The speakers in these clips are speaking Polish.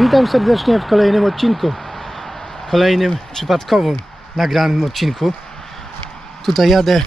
Witam serdecznie w kolejnym odcinku. Kolejnym przypadkowym nagranym odcinku. Tutaj jadę,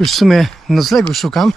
już w sumie noclegu szukam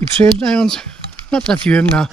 i przejeżdżając natrafiłem na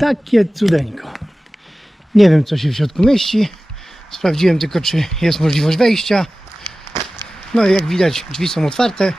takie cudeńko. Nie wiem co się w środku mieści. Sprawdziłem tylko czy jest możliwość wejścia. No i jak widać drzwi są otwarte.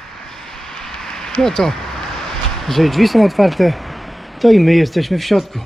No to jeżeli drzwi są otwarte, to i my jesteśmy w środku.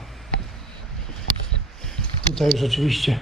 Tutaj już oczywiście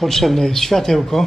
potrzebne jest światełko.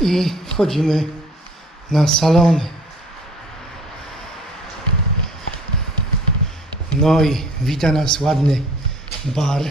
I wchodzimy na salony. No i wita nas ładny bar.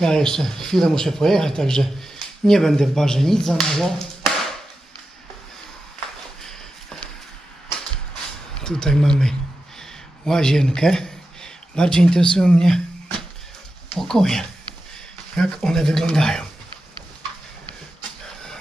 Ja jeszcze chwilę muszę pojechać, także nie będę w barze nic zamawiał. Tutaj mamy łazienkę. Bardziej interesują mnie pokoje. Jak one wyglądają.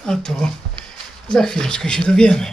A to za chwileczkę się dowiemy.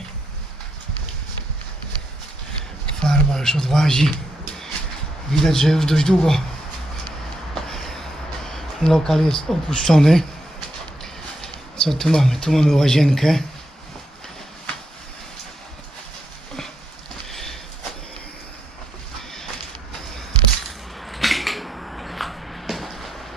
Farba już odłazi. Widać, że już dość długo lokal jest opuszczony. Co tu mamy? Tu mamy łazienkę.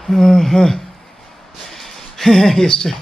Jeszcze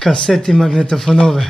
kasety magnetofonowe.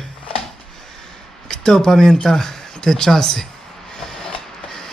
Kto pamięta te czasy,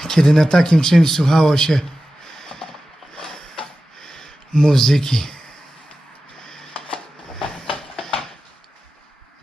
kiedy na takim czymś słuchało się muzyki?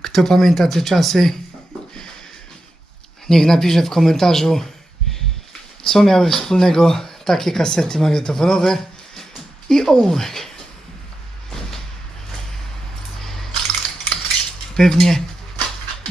Kto pamięta te czasy? Niech napisze w komentarzu, co miały wspólnego takie kasety magnetofonowe i ołówek. Pewnie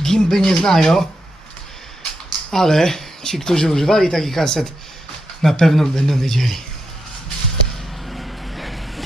gimby nie znają, ale ci, którzy używali takich kaset, na pewno będą wiedzieli.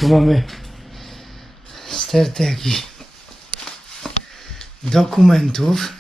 Tu mamy stertę jakichś dokumentów.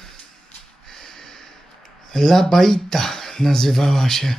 La Baita nazywała się,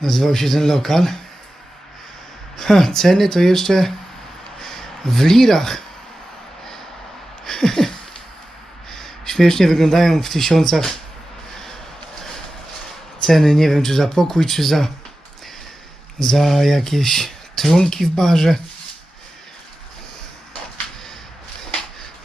nazywał się ten lokal. Ha, ceny to jeszcze w lirach. Śmiesznie wyglądają w tysiącach ceny. Nie wiem, czy za pokój, czy za, za jakieś trunki w barze.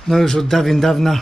No już od dawien dawna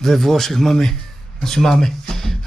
we Włoszech mamy, znaczy mamy,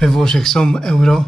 we Włoszech są euro.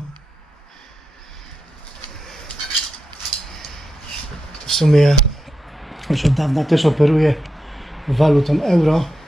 W sumie ja już od dawna też operuję walutą euro.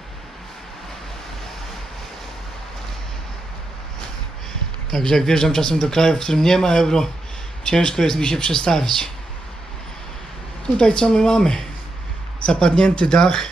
Także jak wjeżdżam czasem do kraju, w którym nie ma euro, ciężko jest mi się przestawić. Tutaj co my mamy? Zapadnięty dach.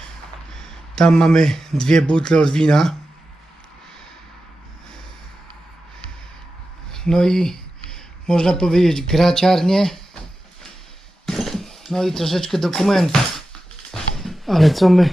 Tam mamy dwie butle od wina. No i można powiedzieć graciarnie. No i troszeczkę dokumentów. Ale co my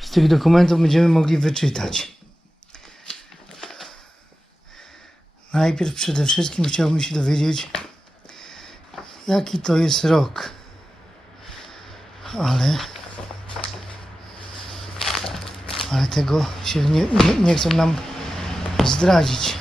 z tych dokumentów będziemy mogli wyczytać? Najpierw przede wszystkim chciałbym się dowiedzieć, jaki to jest rok. Ale. Ale tego się nie, nie, nie chcą nam zdradzić.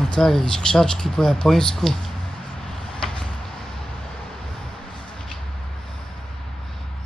No tak, jakieś krzaczki po japońsku.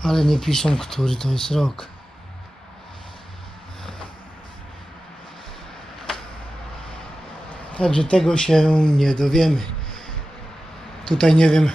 Ale nie piszą, który to jest rok. Także tego się nie dowiemy. Tutaj nie wiem,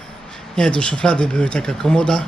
nie, tu szuflady były taka komoda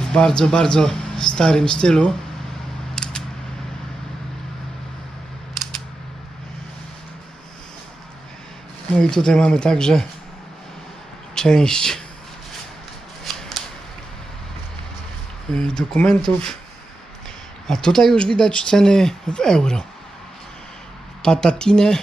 w bardzo, bardzo starym stylu. No i tutaj mamy także część dokumentów. A tutaj już widać ceny w euro. Patatine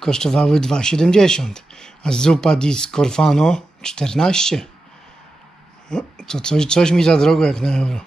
kosztowały 2,70, a zupa di Scorfano 14. No, to coś, coś mi za drogo jak na euro.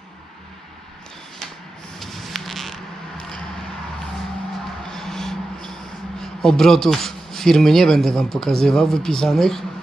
Obrotów firmy nie będę Wam pokazywał, wypisanych.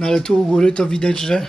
No ale tu u góry to widać, że,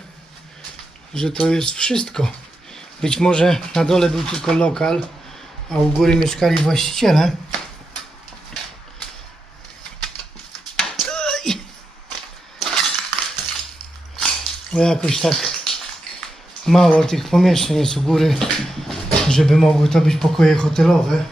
że to jest wszystko. Być może na dole był tylko lokal, a u góry mieszkali właściciele. Bo jakoś tak mało tych pomieszczeń jest u góry, żeby mogły to być pokoje hotelowe.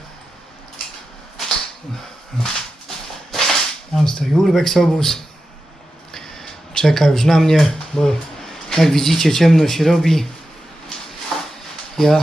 Tam stoi Urbex obóz. Czeka już na mnie, bo jak widzicie ciemno się robi. Ja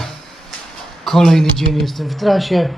kolejny dzień jestem w trasie.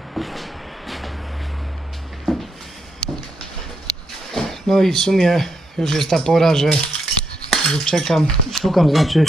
No i w sumie już jest ta pora, że, że czekam, szukam, znaczy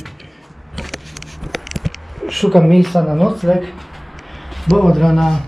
szukam miejsca na nocleg, bo od rana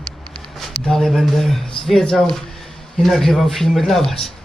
dalej będę zwiedzał i nagrywał filmy dla Was.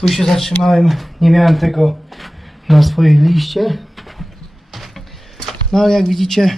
Tu się zatrzymałem, nie miałem tego na swojej liście. No ale jak widzicie,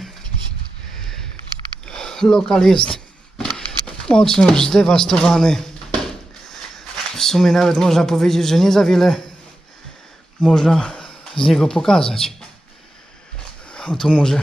lokal jest mocno już zdewastowany. W sumie nawet można powiedzieć, że nie za wiele można z niego pokazać. O tu może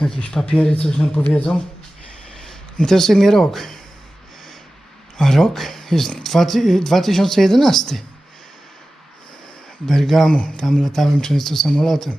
jakieś papiery coś nam powiedzą. Interesuje mnie rok. A rok jest dwa ty- 2011. Bergamo, tam latałem często samolotem.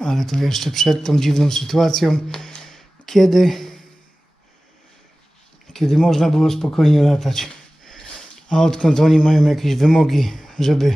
Ale to jeszcze przed tą dziwną sytuacją, kiedy, kiedy można było spokojnie latać. A odkąd oni mają jakieś wymogi, żeby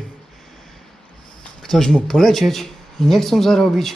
ktoś mógł polecieć i nie chcą zarobić,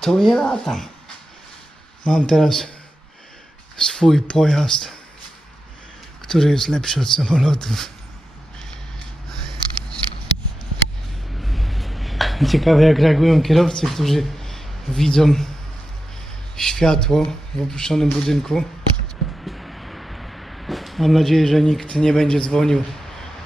to nie latam. Mam teraz swój pojazd, który jest lepszy od samolotów. Ciekawe jak reagują kierowcy, którzy widzą światło w opuszczonym budynku. Mam nadzieję, że nikt nie będzie dzwonił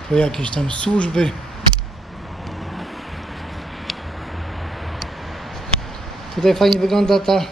po jakieś tam służby. Tutaj fajnie wygląda ta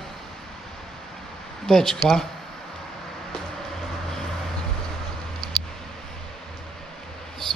beczka.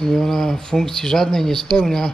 Sumie ona funkcji żadnej nie spełnia.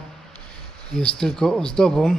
Jest tylko ozdobą.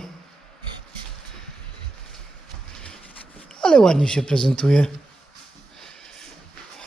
Ale ładnie się prezentuje.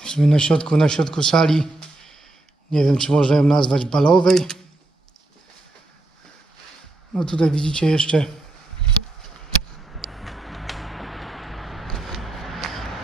W sumie na środku, na środku sali. Nie wiem, czy można ją nazwać balowej. No tutaj widzicie jeszcze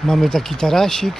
Mamy taki tarasik.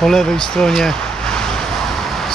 Po lewej stronie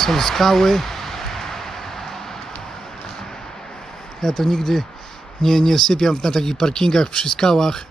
są skały. Ja to nigdy nie, nie sypiam na takich parkingach przy skałach.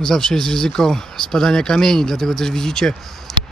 Zawsze jest ryzyko spadania kamieni, dlatego też widzicie,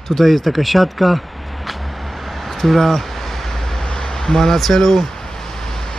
tutaj jest taka siatka, która ma na celu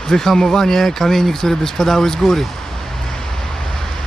wyhamowanie kamieni, które by spadały z góry.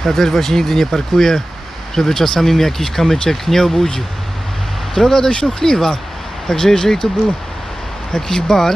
Ja też właśnie nigdy nie parkuję, żeby czasami mi jakiś kamyczek nie obudził. Droga dość ruchliwa, także jeżeli tu był jakiś bar,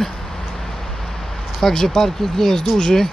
fakt, że parking nie jest duży,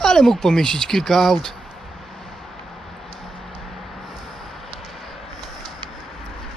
ale mógł pomieścić kilka aut.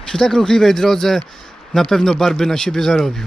Przy tak ruchliwej drodze na pewno bar by na siebie zarobił.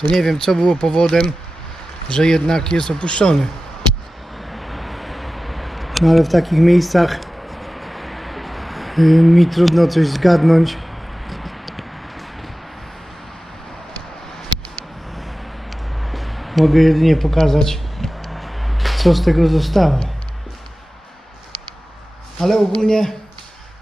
To nie wiem, co było powodem, że jednak jest opuszczony. No ale w takich miejscach y, mi trudno coś zgadnąć. Mogę jedynie pokazać, co z tego zostało. Ale ogólnie,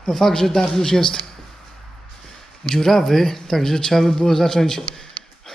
no fakt, że dach już jest dziurawy, także trzeba by było zacząć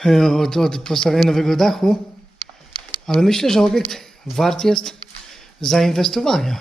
e, od, od postawienia nowego dachu. Ale myślę, że obiekt wart jest zainwestowania.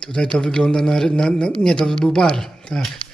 Tutaj to wygląda na, na, na. Nie, to był bar, tak.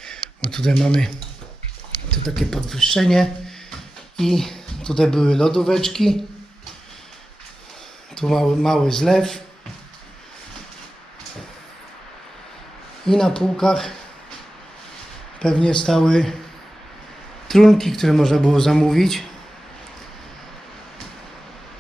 Tutaj mamy tu takie podwyższenie i Tutaj były lodóweczki. Tu mały, mały zlew. I na półkach pewnie stały trunki, które można było zamówić.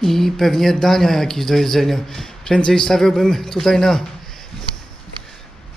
I pewnie dania jakieś do jedzenia. Prędzej stawiałbym tutaj na,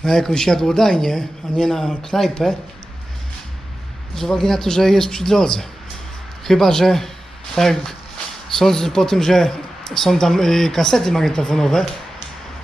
na jakąś jadłodajnię, a nie na knajpę. Z uwagi na to, że jest przy drodze. Chyba, że tak sądzę po tym, że są tam y, kasety magnetofonowe,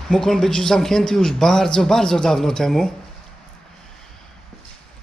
mógł on być zamknięty już bardzo, bardzo dawno temu,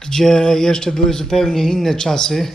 gdzie jeszcze były zupełnie inne czasy,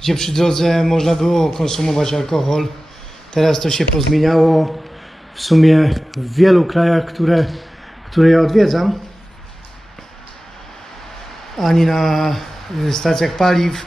gdzie przy drodze można było konsumować alkohol. Teraz to się pozmieniało w sumie w wielu krajach, które, które ja odwiedzam. Ani na stacjach paliw,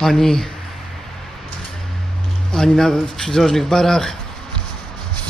ani, ani na, w przydrożnych barach.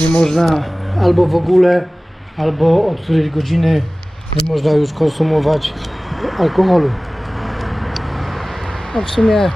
Nie można albo w ogóle, albo od którejś godziny nie można już konsumować alkoholu. No w sumie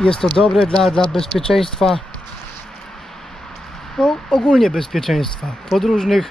jest to dobre dla, dla bezpieczeństwa, no ogólnie bezpieczeństwa podróżnych,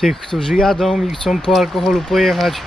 tych, którzy jadą i chcą po alkoholu pojechać,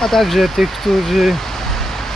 a także tych, którzy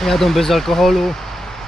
jadą bez alkoholu,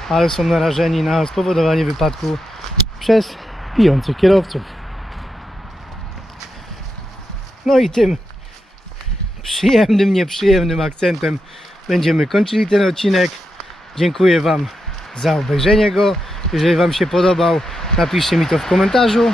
ale są narażeni na spowodowanie wypadku przez pijących kierowców. No i tym przyjemnym, nieprzyjemnym akcentem będziemy kończyli ten odcinek. Dziękuję Wam za obejrzenie go. Jeżeli Wam się podobał, napiszcie mi to w komentarzu.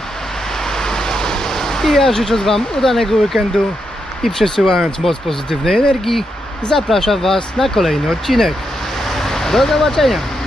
I ja życząc Wam udanego weekendu i przesyłając moc pozytywnej energii, zapraszam Was na kolejny odcinek. Do zobaczenia!